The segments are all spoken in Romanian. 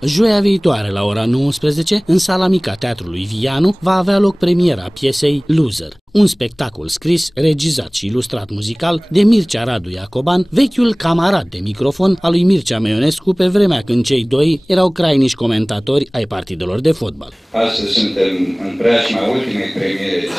Joia viitoare, la ora 19, în sala mică a Teatrului Vianu, va avea loc premiera piesei Loser, un spectacol scris, regizat și ilustrat muzical de Mircea Radu Iacoban, vechiul camarad de microfon al lui Mircea Meionescu pe vremea când cei doi erau crainiși comentatori ai partidelor de fotbal. Astăzi suntem în preajma ultimei premiere din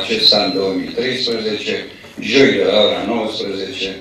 acest an 2013, joi de la ora 19,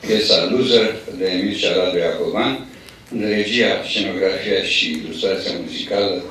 piesa Loser de Mircea Radu Iacoban, în regia, scenografia și ilustrația muzicală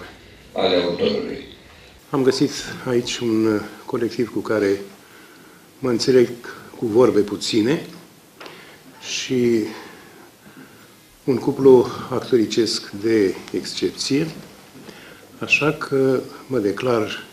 ale autorului. Am găsit aici un colectiv cu care mă înțeleg cu vorbe puține și un cuplu actoricesc de excepție, așa că mă declar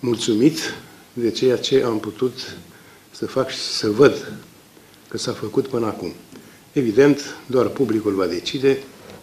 mulțumit de ceea ce am putut să fac și să văd că s-a făcut până acum. Evident, doar publicul va decide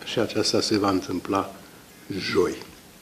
și aceasta se va întâmpla joi.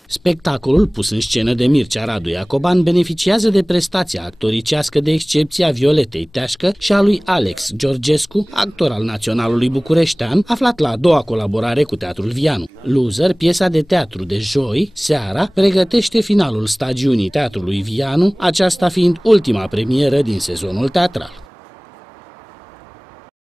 Spectacolul pus în scenă de Mircea Radu Iacoban beneficiază de prestația actoricească de excepție a Violetei Teașcă și a lui Alex Georgescu, actor al Naționalului Bucureștean, aflat la a doua colaborare cu Teatrul Vianu. Loser, piesa de teatru de joi, seara, pregătește finalul stagiunii Teatrului Vianu, aceasta fiind ultima premieră din sezonul teatral.